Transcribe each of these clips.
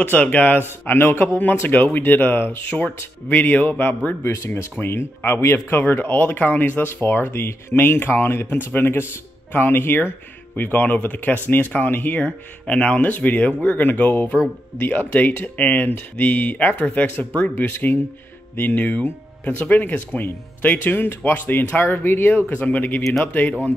What's up guys? I know a couple of months ago we did a short video about brood boosting this queen. Uh, we have covered all the colonies thus far. The main colony, the Pennsylvanicus colony here. We've gone over the Castaneus colony here. And now in this video, we're going to go over the update and the after effects of brood boosting the new Pennsylvanicus queen. Stay tuned, watch the entire video because I'm going to give you an update on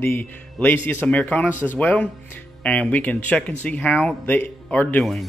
the Lasius americanus as well. And we can check and see how they are doing.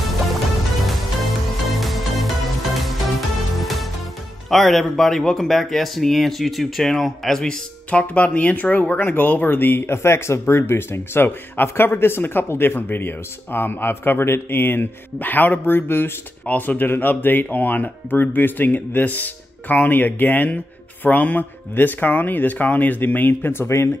All right, everybody, welcome back to S and the Ants YouTube channel. As we talked about in the intro, we're going to go over the effects of brood boosting. So I've covered this in a couple different videos. Um, I've covered it in how to brood boost. Also did an update on brood boosting this colony again from this colony. This colony is the main Pennsylvania,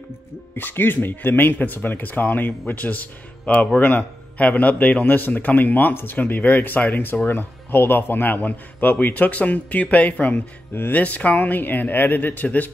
excuse me, the main Pennsylvanicus colony, which is, uh, we're going to have an update on this in the coming month. It's going to be very exciting, so we're going to hold off on that one. But we took some pupae from this colony and added it to this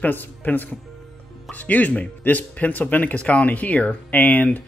excuse me, this Pennsylvanicus colony here, and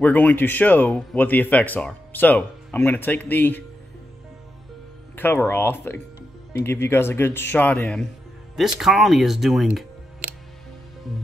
we're going to show what the effects are. So I'm going to take the cover off and give you guys a good shot in. This colony is doing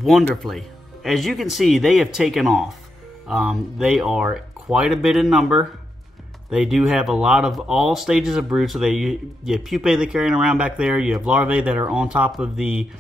wonderfully. As you can see, they have taken off. Um, they are quite a bit in number. They do have a lot of all stages of brood. So they you, you have pupae they're carrying around back there. You have larvae that are on top of the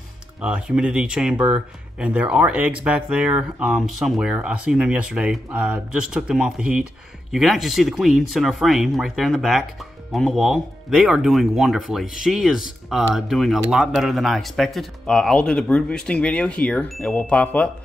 uh, humidity chamber. And there are eggs back there um, somewhere. I seen them yesterday. Uh, just took them off the heat. You can actually see the queen center frame right there in the back on the wall. They are doing wonderfully. She is uh, doing a lot better than I expected. Uh, I'll do the brood boosting video here. It will pop up.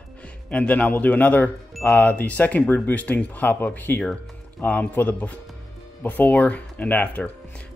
And then I will do another uh, the second brood boosting pop up here um, for the before and after.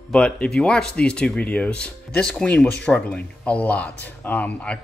But if you watch these two videos, this queen was struggling a lot. Um, I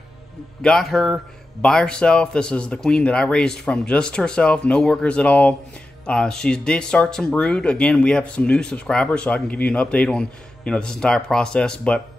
got her by herself. This is the queen that I raised from just herself, no workers at all. Uh, she did start some brood. Again, we have some new subscribers, so I can give you an update on you know this entire process. But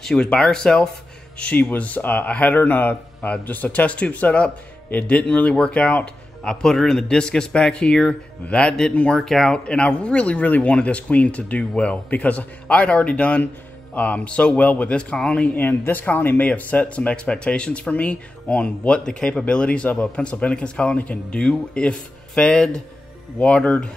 she was by herself. She was. Uh, I had her in a uh, just a test tube set up. It didn't really work out. I put her in the discus back here. That didn't work out. And I really, really wanted this queen to do well because I'd already done um, so well with this colony. And this colony may have set some expectations for me on what the capabilities of a Pennsylvanicus colony can do if fed, watered,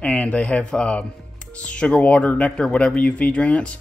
and they have um, sugar water, nectar, whatever you feed your ants.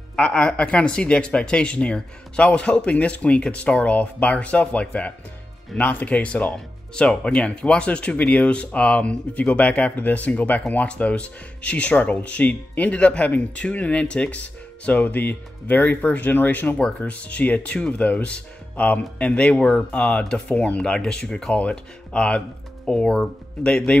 I, I, I kind of see the expectation here. So I was hoping this queen could start off by herself like that. Not the case at all. So again, if you watch those two videos, um, if you go back after this and go back and watch those, she struggled. She ended up having two nanitics, so the very first generation of workers. She had two of those, um, and they were uh, deformed, I guess you could call it, uh, or they they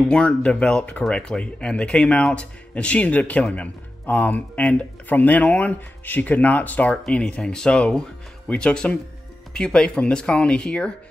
weren't developed correctly, and they came out, and she ended up killing them. Um, and from then on, she could not start anything. So we took some pupae from this colony here,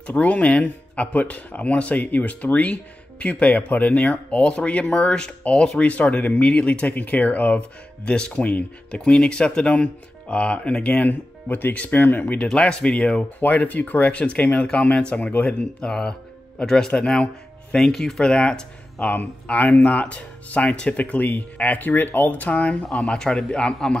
threw them in, I put, I want to say it was three pupae I put in there. All three emerged. All three started immediately taking care of this queen. The queen accepted them. Uh, and again, with the experiment we did last video, quite a few corrections came in the comments. I'm going to go ahead and uh, address that now. Thank you for that. Um, I'm not scientifically accurate all the time. Um, I try to be, I'm, I'm, a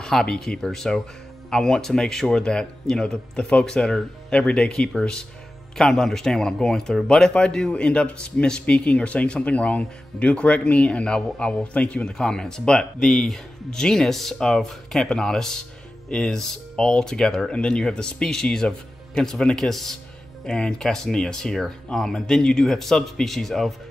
hobby keeper, so I want to make sure that, you know, the, the folks that are everyday keepers kind of understand what I'm going through. But if I do end up misspeaking or saying something wrong, do correct me and I will, I will thank you in the comments. But the genus of Camponotus is all together. And then you have the species of Pennsylvanicus and Castaneus here. Um, and then you do have subspecies of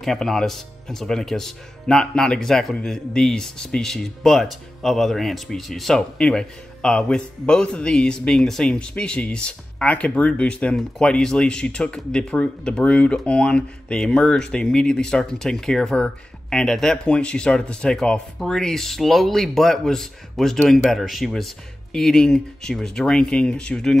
Camponotus pennsylvanicus, not, not exactly the, these species, but of other ant species. So anyway, uh, with both of these being the same species, I could brood boost them quite easily. She took the, the brood on, they emerged, they immediately started taking care of her. And at that point, she started to take off pretty slowly, but was, was doing better. She was eating, she was drinking, she was doing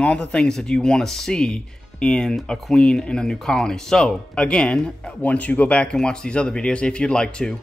all the things that you want to see in a queen in a new colony. So again, once you go back and watch these other videos, if you'd like to,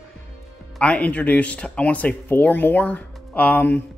I introduced, I want to say four more um,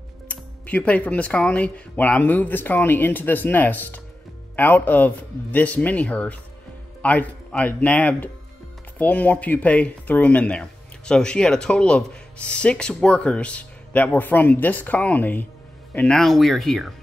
pupae from this colony. When I moved this colony into this nest, out of this mini hearth, I, I nabbed four more pupae, threw them in there. So she had a total of six workers that were from this colony, and now we are here.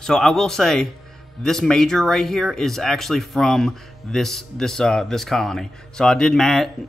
So I will say, this major right here is actually from this this uh, this colony. So I did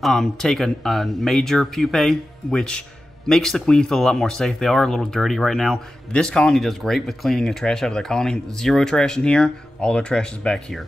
um, take a, a major pupae, which makes the queen feel a lot more safe. They are a little dirty right now. This colony does great with cleaning the trash out of their colony. Zero trash in here. All the trash is back here.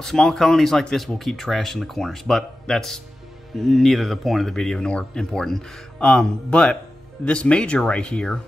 Small colonies like this will keep trash in the corners, but that's neither the point of the video nor important. Um, but this major right here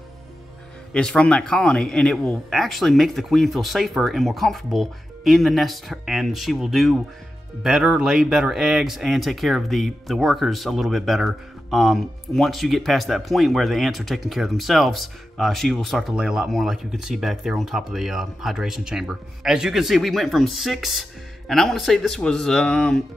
is from that colony and it will actually make the queen feel safer and more comfortable in the nest and she will do better, lay better eggs and take care of the, the workers a little bit better. Um, once you get past that point where the ants are taking care of themselves, uh, she will start to lay a lot more like you can see back there on top of the uh, hydration chamber. As you can see, we went from six, and I want to say this was um,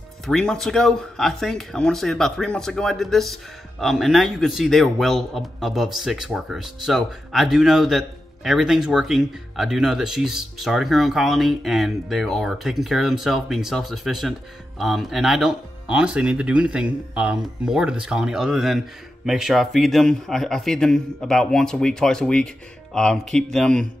three months ago, I think. I want to say about three months ago I did this. Um, and now you can see they are well ab above six workers. So I do know that everything's working. I do know that she's starting her own colony and they are taking care of themselves, being self-sufficient. Um, and I don't honestly need to do anything um, more to this colony other than make sure I feed them. I, I feed them about once a week, twice a week. Um, keep them,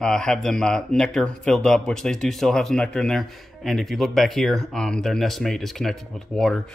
uh, have them uh, nectar filled up, which they do still have some nectar in there. And if you look back here, um, their nest mate is connected with water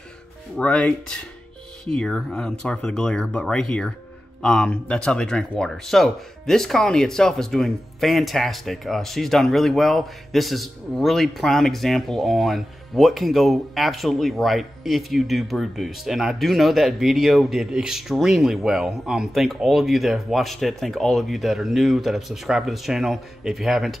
right here. I'm sorry for the glare, but right here. Um, that's how they drink water. So this colony itself is doing fantastic. Uh, she's done really well. This is really prime example on what can go absolutely right if you do brood boost. And I do know that video did extremely well. Um, thank all of you that have watched it. Thank all of you that are new, that have subscribed to this channel. If you haven't,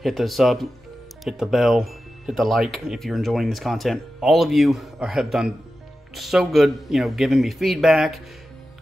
hit the sub, hit the bell, hit the like if you're enjoying this content. All of you are, have done so good, you know, giving me feedback,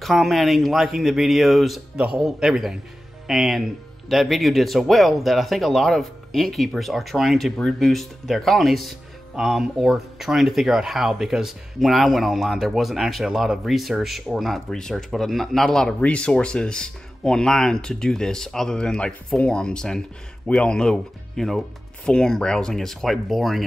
commenting, liking the videos, the whole everything. And that video did so well that I think a lot of ant keepers are trying to brood boost their colonies um, or trying to figure out how because when I went online there wasn't actually a lot of research or not research but a, not a lot of resources online to do this other than like forums and we all know you know forum browsing is quite boring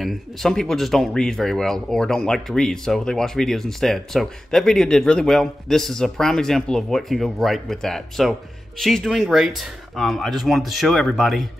and some people just don't read very well or don't like to read so they watch videos instead. So that video did really well. This is a prime example of what can go right with that. So she's doing great. Um, i just wanted to show everybody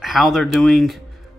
how they're doing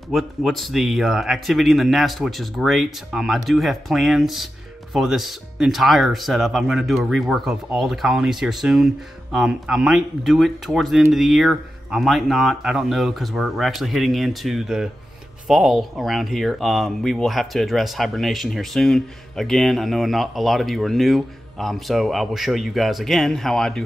what what's the uh, activity in the nest which is great. Um, i do have plans for this entire setup. I'm going to do a rework of all the colonies here soon. Um, i might do it towards the end of the year I might not. I don't know because we're, we're actually hitting into the fall around here. Um, we will have to address hibernation here soon. Again, I know not, a lot of you are new, um, so I will show you guys again how I do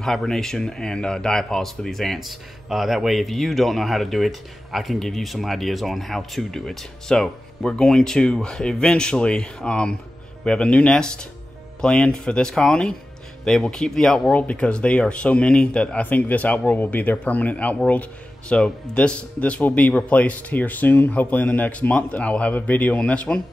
hibernation and uh, diapause for these ants. Uh, that way, if you don't know how to do it, I can give you some ideas on how to do it. So we're going to eventually, um, we have a new nest planned for this colony. They will keep the Outworld because they are so many that I think this Outworld will be their permanent Outworld. So this this will be replaced here soon, hopefully in the next month, and I will have a video on this one.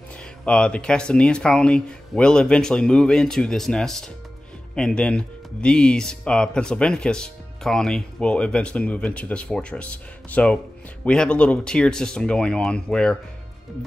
Uh, the Castaneus colony will eventually move into this nest, and then these uh, Pennsylvanicus colony will eventually move into this fortress. So we have a little tiered system going on where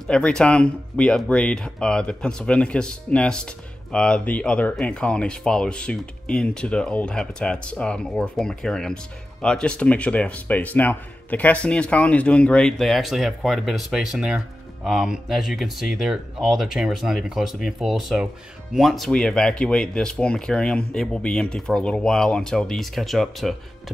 every time we upgrade uh, the Pennsylvanicus nest, uh, the other ant colonies follow suit into the old habitats um, or formicariums uh, just to make sure they have space. Now, the Castaneus colony is doing great. They actually have quite a bit of space in there. Um, as you can see, they're, all their chambers not even close to being full. So once we evacuate this formicarium, it will be empty for a little while until these catch up to, to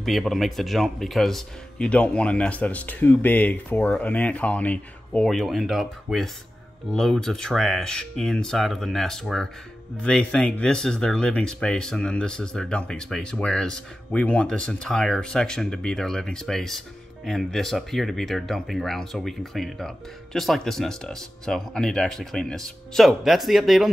be able to make the jump because you don't want a nest that is too big for an ant colony or you'll end up with loads of trash inside of the nest where they think this is their living space and then this is their dumping space. Whereas we want this entire section to be their living space and this up here to be their dumping ground so we can clean it up. Just like this nest does. So I need to actually clean this. So that's the update on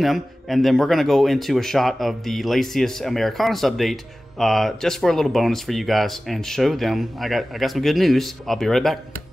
them. And then we're gonna go into a shot of the Lasius americanus update uh, just for a little bonus for you guys and show them I got I got some good news. I'll be right back.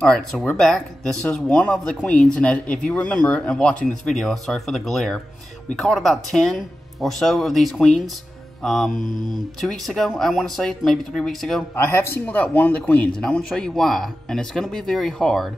All right, so we're back. This is one of the queens, and if you remember and watching this video, sorry for the glare, we caught about 10 or so of these queens um, two weeks ago, I want to say, maybe three weeks ago. I have singled out one of the queens, and I want to show you why, and it's going to be very hard,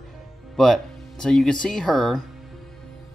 but so you can see her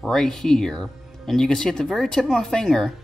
right here. And you can see at the very tip of my finger,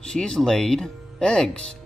she's laid eggs.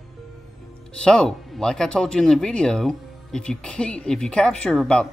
So, like I told you in the video, if you keep, if you capture about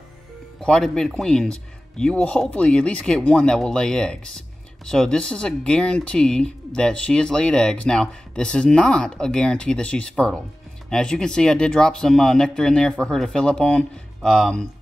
quite a bit of queens, you will hopefully at least get one that will lay eggs. So this is a guarantee that she has laid eggs. Now, this is not a guarantee that she's fertile. As you can see, I did drop some uh, nectar in there for her to fill up on. Um,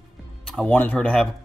I wanted her to have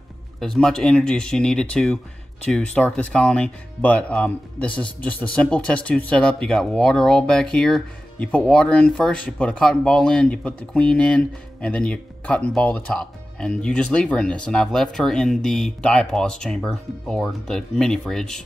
as much energy as she needed to to start this colony. But um, this is just a simple test tube setup. You got water all back here. You put water in first, you put a cotton ball in, you put the queen in, and then you cotton ball the top. And you just leave her in this. And I've left her in the diapause chamber or the mini fridge.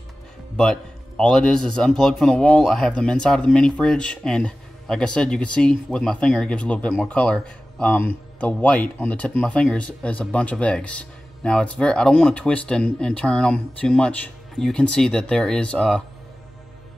But all it is is unplugged from the wall. I have them inside of the mini fridge. And like I said, you can see with my finger, it gives a little bit more color. Um, the white on the tip of my fingers is a bunch of eggs. Now it's very, I don't want to twist and, and turn them too much. You can see that there is, uh,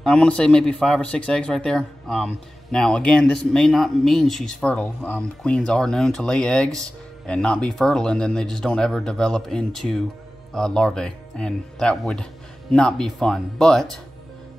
I want to say maybe five or six eggs right there. Um, now again, this may not mean she's fertile. Um, queens are known to lay eggs and not be fertile and then they just don't ever develop into uh, larvae. And that would not be fun, but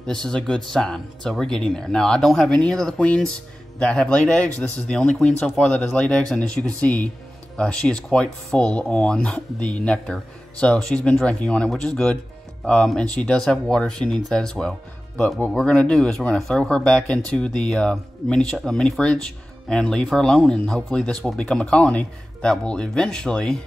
this is a good sign. So we're getting there. Now I don't have any of the queens that have laid eggs. This is the only queen so far that has laid eggs and as you can see, uh, she is quite full on the nectar. So she's been drinking on it, which is good. Um, and she does have water. She needs that as well. But what we're going to do is we're going to throw her back into the uh, mini, uh, mini fridge and leave her alone. And hopefully this will become a colony that will eventually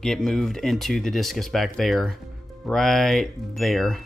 get moved into the discus back there. Right there.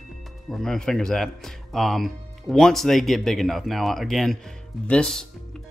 Where my finger's at. Um, once they get big enough. Now, again, this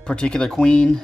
particular queen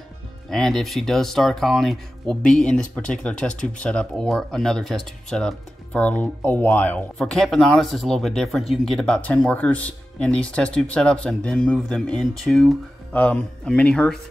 and if she does start a colony, will be in this particular test tube setup or another test tube setup for a, a while. For Camponotus, it's a little bit different. You can get about 10 workers in these test tube setups and then move them into um, a mini hearth.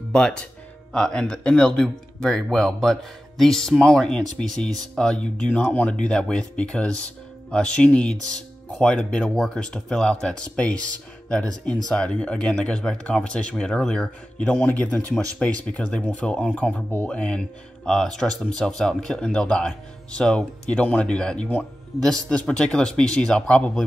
But, uh, and, and they'll do very well. But these smaller ant species, uh, you do not want to do that with because uh, she needs quite a bit of workers to fill out that space that is inside. Again, that goes back to the conversation we had earlier. You don't want to give them too much space because they will feel uncomfortable and uh, stress themselves out and, kill, and they'll die. So you don't want to do that. You want this this particular species. I'll probably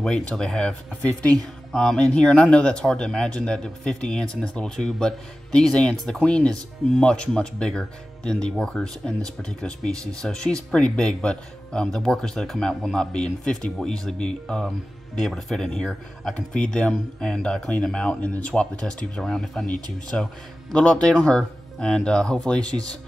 wait until they have 50 um, in here, and I know that's hard to imagine that 50 ants in this little tube, but these ants, the queen is much much bigger than the workers in this particular species. So she's pretty big, but um, the workers that come out will not be, and 50 will easily be um, be able to fit in here. I can feed them and uh, clean them out and then swap the test tubes around if I need to. So little update on her and uh, hopefully she's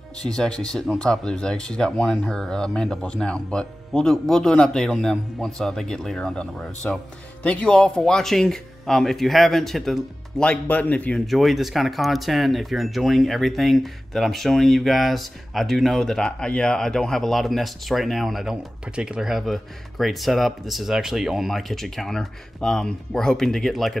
she's actually sitting on top of those eggs. She's got one in her uh, mandibles now, but we'll do we'll do an update on them once uh, they get later on down the road. So thank you all for watching. Um, if you haven't, hit the like button if you enjoyed this kind of content, if you're enjoying everything that I'm showing you guys. I do know that I, I, yeah, I don't have a lot of nests right now and I don't particularly have a great setup. This is actually on my kitchen counter. Um, we're hoping to get like a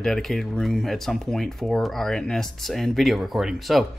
dedicated room at some point for our ant nests and video recording. So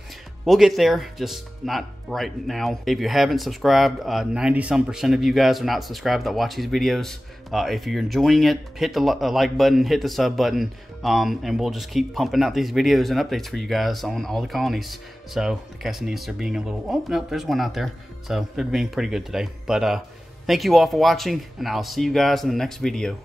we'll get there, just not right now. If you haven't subscribed, 90 uh, some percent of you guys are not subscribed that watch these videos. Uh, if you're enjoying it, hit the uh, like button, hit the sub button, um, and we'll just keep pumping out these videos and updates for you guys on all the colonies. So the Castaneus are being a little, oh, nope, there's one out there. So they're being pretty good today. But uh, thank you all for watching, and I'll see you guys in the next video.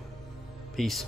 Peace.